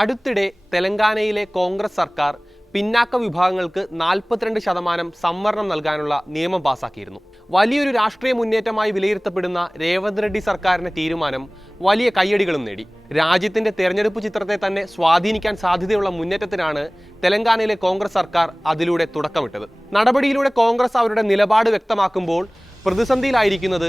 അടുത്തിടെ തെലങ്കാനയിലെ കോൺഗ്രസ് സർക്കാർ പിന്നാക്ക വിഭാഗങ്ങൾക്ക് നാൽപ്പത്തിരണ്ട് ശതമാനം സംവരണം നൽകാനുള്ള നിയമം പാസാക്കിയിരുന്നു. വലിയൊരു രാഷ്ട്രീയ മുന്നേറ്റമായി വിലയിരുത്തപ്പെടുന്ന രേവന്ത് റെഡ്ഡി സർക്കാരിന്റെ തീരുമാനം വലിയ കയ്യടികളും നേടി. രാജ്യത്തിന്റെ തെരഞ്ഞെടുപ്പ് ചിത്രത്തെ തന്നെ സ്വാധീനിക്കാൻ സാധ്യതയുള്ള മുന്നേറ്റത്തിനാണ് തെലങ്കാനയിലെ കോൺഗ്രസ് സർക്കാർ അതിലൂടെ തുടക്കമിട്ടത്. നടപടിയിലൂടെ കോൺഗ്രസ് അവരുടെ നിലപാട് വ്യക്തമാക്കുമ്പോൾ പ്രതിസന്ധിയിലായിരിക്കുന്നത്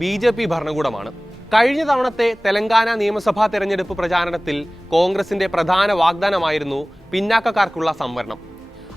ബി ഭരണകൂടമാണ്. കഴിഞ്ഞ തവണത്തെ തെലങ്കാന നിയമസഭാ തെരഞ്ഞെടുപ്പ് പ്രചാരണത്തിൽ കോൺഗ്രസിന്റെ പ്രധാന വാഗ്ദാനമായിരുന്നു പിന്നാക്കക്കാർക്കുള്ള സംവരണം.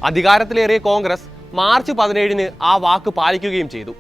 അധികാരത്തിലേറിയ കോൺഗ്രസ് മാർച്ച് പതിനേഴിന് ആ വാക്ക് പാലിക്കുകയും ചെയ്തു.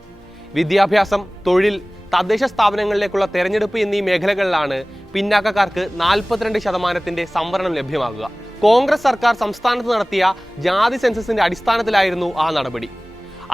വിദ്യാഭ്യാസം തൊഴിൽ തദ്ദേശ സ്ഥാപനങ്ങളിലേക്കുള്ള തെരഞ്ഞെടുപ്പ് എന്നീ മേഖലകളിലാണ് പിന്നാക്കക്കാർക്ക് നാൽപ്പത്തിരണ്ട് ശതമാനത്തിന്റെ സംവരണം ലഭ്യമാകുക. കോൺഗ്രസ് സർക്കാർ സംസ്ഥാനത്ത് നടത്തിയ ജാതി സെൻസസിന്റെ അടിസ്ഥാനത്തിലായിരുന്നു ആ നടപടി.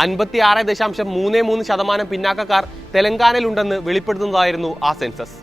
അൻപത്തി ആറ് ദശാംശം മൂന്ന് മൂന്ന് ശതമാനം പിന്നാക്കക്കാർ തെലങ്കാനയിലുണ്ടെന്ന് വെളിപ്പെടുത്തുന്നതായിരുന്നു ആ സെൻസസ്.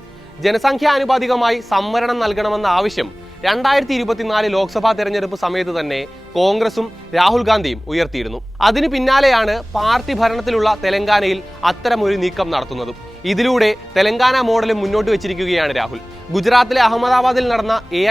ജനസംഖ്യാനുപാതികമായി സംവരണം നൽകണമെന്ന ആവശ്യം രണ്ടായിരത്തി ഇരുപത്തിനാല് ലോക്സഭാ തെരഞ്ഞെടുപ്പ് സമയത്ത് തന്നെ കോൺഗ്രസും രാഹുൽ ഗാന്ധിയും ഉയർത്തിയിരുന്നു. അതിനു പിന്നാലെയാണ് പാർട്ടി ഭരണത്തിലുള്ള തെലങ്കാനയിൽ അത്തരമൊരു നീക്കം നടത്തുന്നതും. ഇതിലൂടെ തെലങ്കാന മോഡലും മുന്നോട്ട് വെച്ചിരിക്കുകയാണ് രാഹുൽ. ഗുജറാത്തിലെ അഹമ്മദാബാദിൽ നടന്ന എ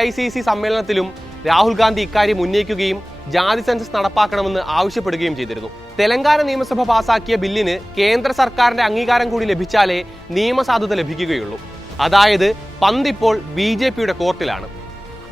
സമ്മേളനത്തിലും രാഹുൽ ഗാന്ധി ഇക്കാര്യം ഉന്നയിക്കുകയും ജാതി സെൻസസ് നടപ്പാക്കണമെന്ന് ആവശ്യപ്പെടുകയും ചെയ്തിരുന്നു. തെലങ്കാന നിയമസഭ പാസാക്കിയ ബില്ലിന് കേന്ദ്ര സർക്കാരിന്റെ അംഗീകാരം കൂടി ലഭിച്ചാലേ നിയമസാധുത ലഭിക്കുകയുള്ളൂ. അതായത് പന്തിപ്പോൾ ബി ജെ പിയുടെ കോർട്ടിലാണ്.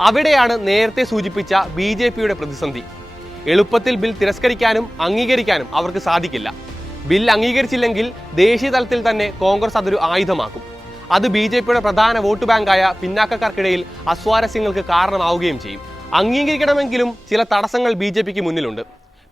അവിടെയാണ് നേരത്തെ സൂചിപ്പിച്ച ബി ജെ പിയുടെ പ്രതിസന്ധി. എളുപ്പത്തിൽ ബിൽ തിരസ്കരിക്കാനും അംഗീകരിക്കാനും അവർക്ക് സാധിക്കില്ല. ബിൽ അംഗീകരിച്ചില്ലെങ്കിൽ ദേശീയ തലത്തിൽ തന്നെ കോൺഗ്രസ് അതൊരു ആയുധമാക്കും. അത് ബി ജെ പിയുടെ പ്രധാന വോട്ട് ബാങ്കായ പിന്നാക്കക്കാർക്കിടയിൽ അസ്വാരസ്യങ്ങൾക്ക് കാരണമാവുകയും ചെയ്യും. അംഗീകരിക്കണമെങ്കിലും ചില തടസ്സങ്ങൾ ബി ജെ പിക്ക് മുന്നിലുണ്ട്.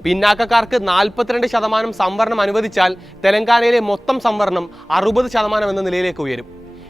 പിന്നാക്കക്കാർക്ക് നാൽപ്പത്തിരണ്ട് ശതമാനം സംവരണം അനുവദിച്ചാൽ തെലങ്കാനയിലെ മൊത്തം സംവരണം അറുപത് ശതമാനം എന്ന നിലയിലേക്ക് ഉയരും.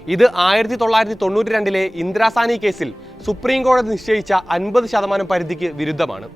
ഇത് ആയിരത്തി തൊള്ളായിരത്തി തൊണ്ണൂറ്റി രണ്ടിലെ ഇന്ദിരാസാനി കേസിൽ സുപ്രീം കോടതി നിശ്ചയിച്ച അൻപത് ശതമാനം പരിധിക്ക് വിരുദ്ധമാണ്.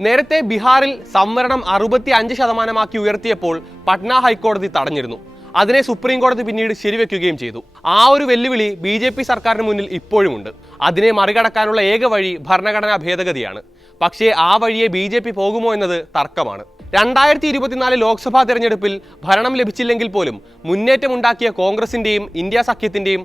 നേരത്തെ ബീഹാറിൽ സംവരണം അറുപത്തി അഞ്ച് ശതമാനമാക്കി ഉയർത്തിയപ്പോൾ പട്ന ഹൈക്കോടതി തടഞ്ഞിരുന്നു. അതിനെ സുപ്രീം കോടതി പിന്നീട് ശരിവെക്കുകയും ചെയ്തു. ആ ഒരു വെല്ലുവിളി ബി ജെ പി സർക്കാരിന് മുന്നിൽ ഇപ്പോഴുമുണ്ട്. അതിനെ മറികടക്കാനുള്ള ഏക വഴി ഭരണഘടനാ ഭേദഗതിയാണ്. പക്ഷേ ആ വഴിയെ ബി ജെ പി പോകുമോ എന്നത് തർക്കമാണ്. രണ്ടായിരത്തി ഇരുപത്തിനാല് ലോക്സഭാ തെരഞ്ഞെടുപ്പിൽ ഭരണം ലഭിച്ചില്ലെങ്കിൽ പോലും മുന്നേറ്റമുണ്ടാക്കിയ കോൺഗ്രസിന്റെയും ഇന്ത്യ സഖ്യത്തിന്റെയും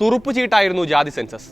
തുറുപ്പുചീട്ടായിരുന്നു ജാതി സെൻസസ്.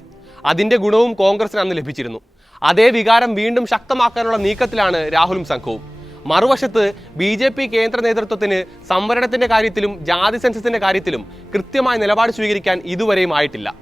അതിന്റെ ഗുണവും കോൺഗ്രസിന് അന്ന് ലഭിച്ചിരുന്നു. അതേ വികാരം വീണ്ടും ശക്തമാക്കാനുള്ള നീക്കത്തിലാണ് രാഹുലും സംഘവും. മറുവശത്ത് ബി ജെ പി കേന്ദ്ര നേതൃത്വത്തിന് സംവരണത്തിന്റെ കാര്യത്തിലും ജാതി സെൻസസിന്റെ കാര്യത്തിലും കൃത്യമായ നിലപാട് സ്വീകരിക്കാൻ ഇതുവരെയും ആയിട്ടില്ല.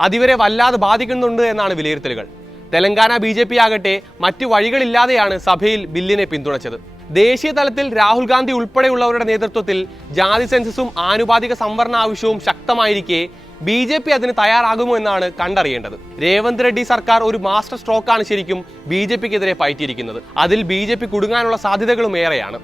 അതിവരെ വല്ലാതെ ബാധിക്കുന്നുണ്ട് എന്നാണ് വിലയിരുത്തലുകൾ. തെലങ്കാന ബി ജെ പി ആകട്ടെ മറ്റു വഴികളില്ലാതെയാണ് സഭയിൽ ബില്ലിനെ പിന്തുണച്ചത്. ദേശീയ തലത്തിൽ രാഹുൽ ഗാന്ധി ഉൾപ്പെടെയുള്ളവരുടെ നേതൃത്വത്തിൽ ജാതി സെൻസസും ആനുപാതിക സംവരണ ആവശ്യവും ശക്തമായിരിക്കെ ബി ജെ പി അതിന് തയ്യാറാകുമോ എന്നാണ് കണ്ടറിയേണ്ടത്. രേവന്ത് റെഡ്ഡി സർക്കാർ ഒരു മാസ്റ്റർ സ്ട്രോക്കാണ് ശരിക്കും ബി ജെ പിക്കെതിരെ പയറ്റിയിരിക്കുന്നത്. അതിൽ ബി ജെ പി കുടുങ്ങാനുള്ള സാധ്യതകളും ഏറെയാണ്.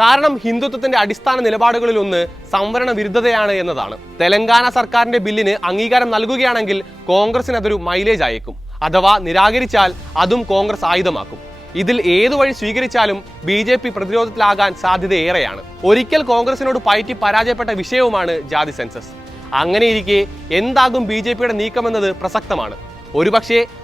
കാരണം ഹിന്ദുത്വത്തിന്റെ അടിസ്ഥാന നിലപാടുകളിൽ ഒന്ന് സംവരണ വിരുദ്ധതയാണ് എന്നതാണ്. തെലങ്കാന സർക്കാരിന്റെ ബില്ലിന് അംഗീകാരം നൽകുകയാണെങ്കിൽ കോൺഗ്രസിന് അതൊരു മൈലേജ് അയക്കും. അഥവാ നിരാകരിച്ചാൽ അതും കോൺഗ്രസ് ആയുധമാക്കും. ഇതിൽ ഏതു വഴി സ്വീകരിച്ചാലും ബി ജെ പി പ്രതിരോധത്തിലാകാൻ സാധ്യത ഏറെയാണ്. ഒരിക്കൽ കോൺഗ്രസിനോട് പയറ്റി പരാജയപ്പെട്ട വിഷയവുമാണ് ജാതി സെൻസസ്. അങ്ങനെയിരിക്കെ എന്താകും ബി ജെ പിയുടെ നീക്കമെന്നത് പ്രസക്തമാണ്. ഒരുപക്ഷേ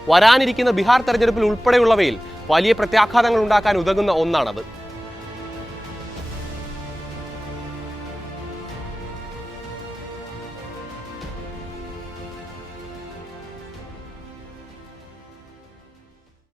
വരാനിരിക്കുന്ന ബീഹാർ തെരഞ്ഞെടുപ്പിൽ ഉൾപ്പെടെയുള്ളവയിൽ വലിയ പ്രത്യാഘാതങ്ങൾ ഉണ്ടാക്കാൻ ഉതകുന്ന ഒന്നാണത്.